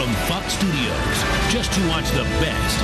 from Fox Studios, just to watch the best.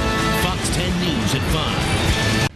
Fox 10 News at 5.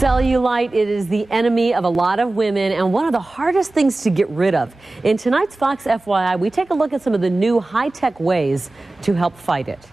Cellulite, it is the enemy of a lot of women and one of the hardest things to get rid of. In tonight's Fox FYI, we take a look at some of the new high-tech ways to help fight it.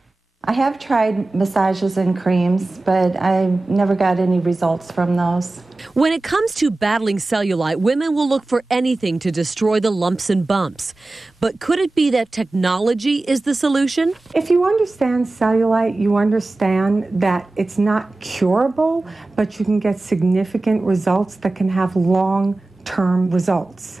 I have tried massages and creams, but I never got any results from those. When it comes to battling cellulite, women will look for anything to destroy the lumps and bumps. But could it be that technology is the solution? If you understand cellulite, you understand that it's not curable, but you can get significant results that can have long term results.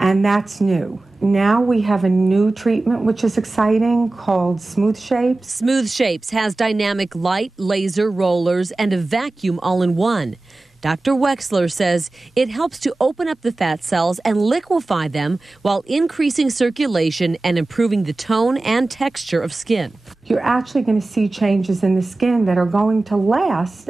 And that's new. Now we have a new treatment which is exciting called Smooth Shapes. Smooth Shapes has dynamic light, laser, rollers, and a vacuum all in one. Dr. Wexler says it helps to open up the fat cells and liquefy them while increasing circulation and improving the tone and texture of skin. You're actually going to see changes in the skin that are going to last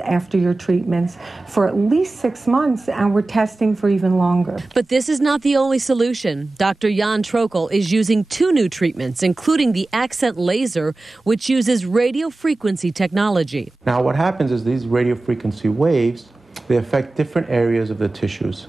after your treatments for at least six months, and we're testing for even longer. But this is not the only solution. Dr. Jan Trokel is using two new treatments, including the Accent Laser, which uses radio frequency technology. Now, what happens is these radio frequency waves they affect different areas of the tissues.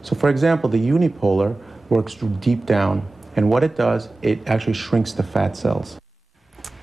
So, for example, the unipolar works deep down, and what it does, it actually shrinks the fat cells.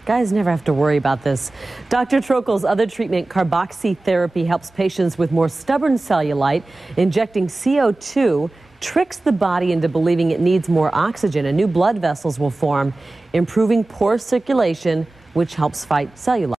Guys never have to worry about this. Dr. Trokel's other treatment, carboxy therapy, helps patients with more stubborn cellulite. Injecting CO2 tricks the body into believing it needs more oxygen, and new blood vessels will form, improving poor circulation, which helps fight cellulite.